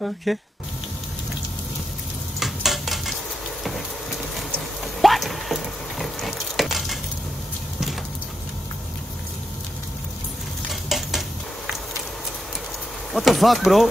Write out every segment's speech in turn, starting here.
Okay. What the fuck, bro?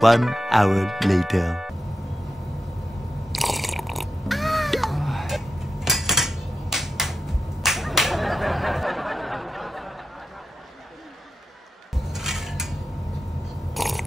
One hour later.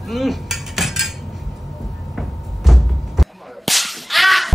Mm. Ah!